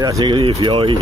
la sega dei fiori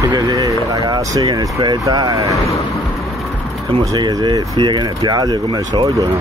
perché se ragazzi che ne aspetta eh, come se che se figlia che ne piace come al solito no?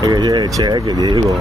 perché c'è che dico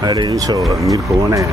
Renzo Mircone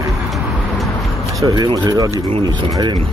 adesso vedremo se di luni insomma vedremo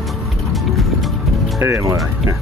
vedremo dai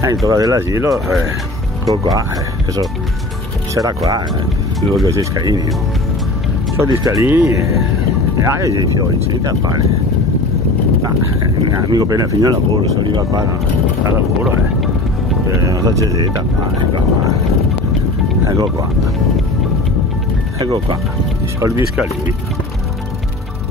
eh, eh tocca dell'asilo eh, ecco qua eh, adesso sarà qua eh, dove c'è scalini no? sono di scalini e anche dei fiori c'è da fare? Ma eh, mio amico appena finito il lavoro se arriva qua da, lavoro eh, eh, non so c'è da fare ecco qua. Ecco qua. Ecco qua. I soldi scalini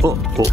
oh oh.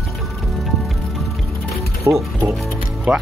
Oh oh. Qua.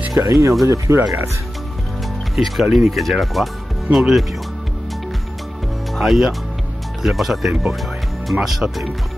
Scalini non vede più ragazzi. Gli scalini che c'era qua non vede più. Aia è passato tempo fioi massa tempo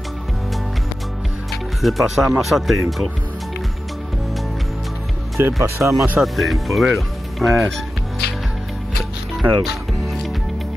se passa massa tempo se passa massa tempo vero? Eh sì. Allora,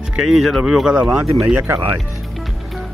scalini c'è proprio qua davanti meglio a cavalli.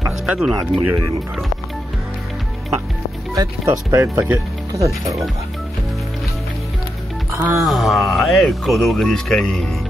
Aspetta un attimo che vediamo però. Ma aspetta aspetta che cosa è questa roba? Qua ah ecco dove gli scalini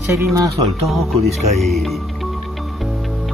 sei rimasto il tocco di scalini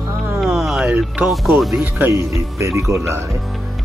ah il tocco di scalini per ricordare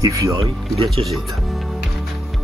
i fiori di aceseta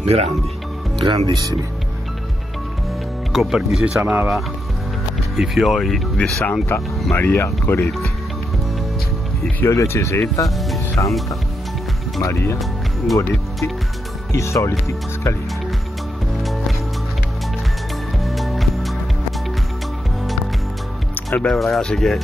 grandi grandissimi. Perché si chiamava i fiori di Santa Maria Coretti. I fiori di Ceseta di Santa Maria Goretti i soliti scalini. È bello ragazzi che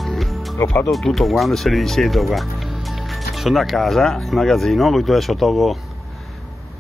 ho fatto tutto quando se li dicevo qua sono a casa in magazzino poi adesso tolgo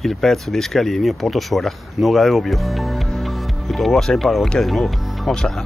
il pezzo dei scalini e porto sopra non l'avevo più. Poi tolgo sempre parrocchia di nuovo. Non sa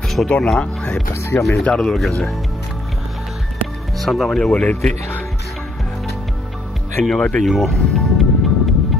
posso tornare? È praticamente a dove c'è Santa Maria Goletti e il 91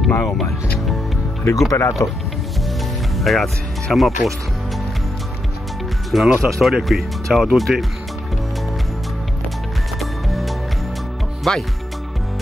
ma ormai recuperato. Ragazzi siamo a posto. La nostra storia è qui. Ciao a tutti vai.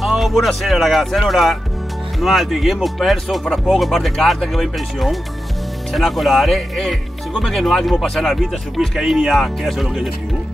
Oh, buonasera ragazzi. Allora noi altri che abbiamo perso fra poco parte carta che va in pensione c'è una colare e siccome che noi abbiamo passato la vita su Piscaini A che adesso non chiede più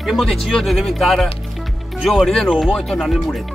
abbiamo deciso di diventare giovani di nuovo e tornare nel muretto.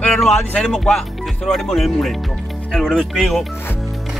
Allora noi saremo qua ci troveremo nel muretto. E allora vi spiego.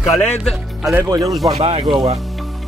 Khaled all'epoca c'era uno sbarba eccolo qua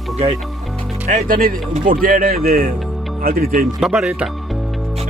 ok? E un portiere di altri tempi. Barbaretta.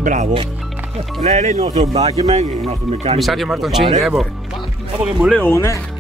Bravo lei è il nostro Bachman il nostro meccanico commissario Martoncini Ebo dopo che leone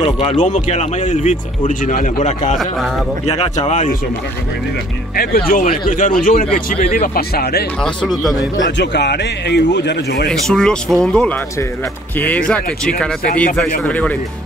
eccolo qua, l'uomo che ha la maglia del Viz originale ancora a casa, Bravo. gli agacciava insomma. Ecco il giovane, questo era un giovane che ci vedeva passare assolutamente a giocare e lui già ragione. E sullo sfondo là c'è la chiesa che ci caratterizza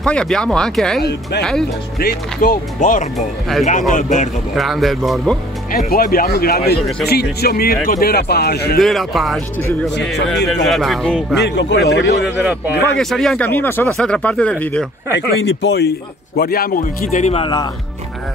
Poi abbiamo anche El, El, detto Borbo, El grande Borbo. Alberto Borbo. Grande il Borbo. E poi abbiamo il grande Ciccio Mirko ecco, De Rapage. De Rapage, ci si Ciccio Mirko, Mirko Colorio. Poi che salì anche a me, ma sono dall'altra parte del video. E quindi poi guardiamo chi teneva la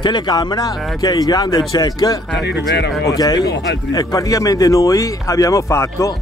telecamera, che è il grande check, ok? E praticamente noi abbiamo fatto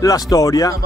la storia,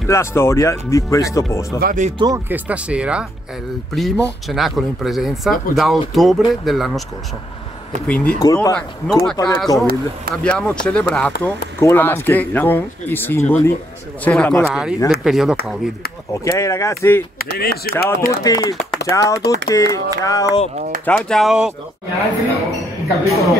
la storia di questo posto. Va detto che stasera è il primo cenacolo in presenza da ottobre dell'anno scorso. E quindi colpa, non, a, non colpa a caso abbiamo celebrato con, la anche con i simboli cenacolari del periodo Covid. Ok ragazzi, Benissimo. ciao a tutti, ciao a tutti, ciao, ciao ciao. Il capitolo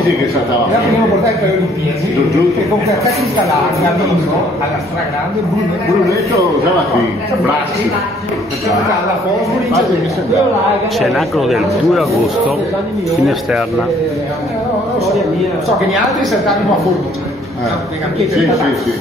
che. La prima portata il periodo Piesi e con questa tecnica larga alla stragrande Brunetto. Brunetto usava qui, Blassi. Cenacolo del 2 agosto in esterna. So che gli altri saltavano a forbice. Eh. Sì, sì, sì.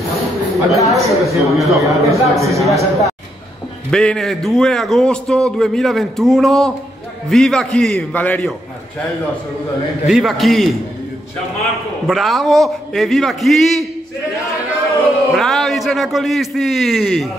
Bene, 2 agosto 2021. Viva chi, Valerio? Marcello, assolutamente. Viva chi? Ciao Marco. Bravo e viva chi? Cenacolo. Bravi cenacolisti.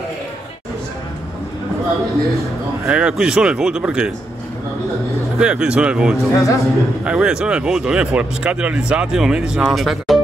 Eh, qui sono nel volto perché? Eh, qui sono nel volto. Eh, qui sono nel volto, vieni fuori, scatti realizzati, momenti. No, aspetta.